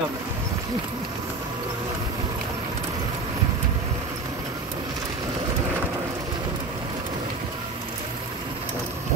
Thank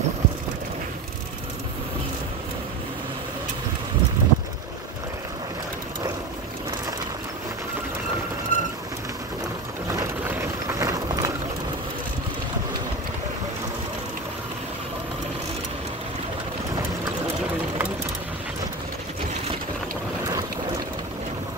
you.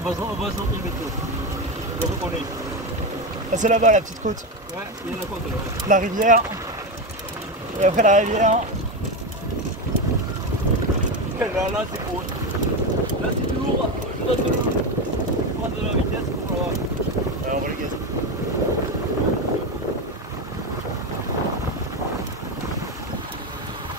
On va, on va sortir bientôt. Je reconnais. Ah, c'est là-bas la petite côte. Ouais, il y a compte là. La rivière. Et après la rivière. Là, là c'est gros. Là c'est lourd. Je le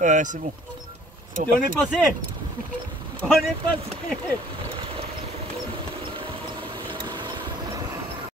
Ouais, c'est bon. On est passé On est passé